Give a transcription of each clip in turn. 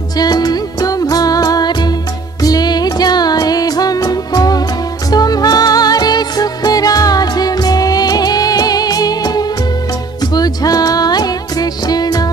वचन तुम्हारे ले जाए हमको, तुम्हारे सुख राज में। बुझाए कृष्णा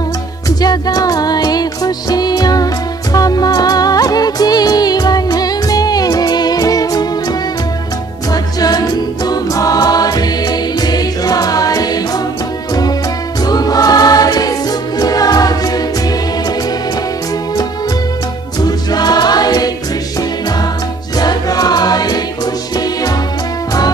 जगाए खुशियाँ हमारे जीवन में। वचन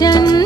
जन्म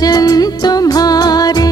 वचन तुम्हारे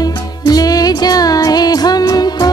ले जाए हमको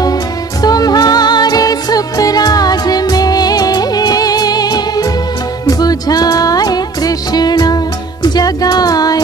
तुम्हारे सुख राज में। बुझाए कृष्णा जगाए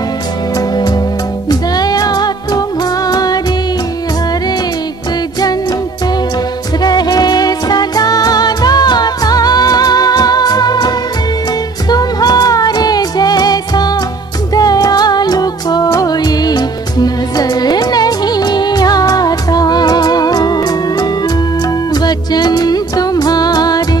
तुम्हारे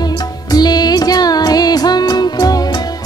ले जाए हमको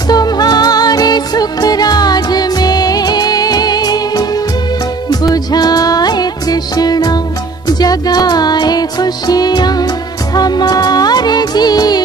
तुम्हारे सुख राज में। बुझाए कृष्णा जगाए खुशियाँ हमारे जी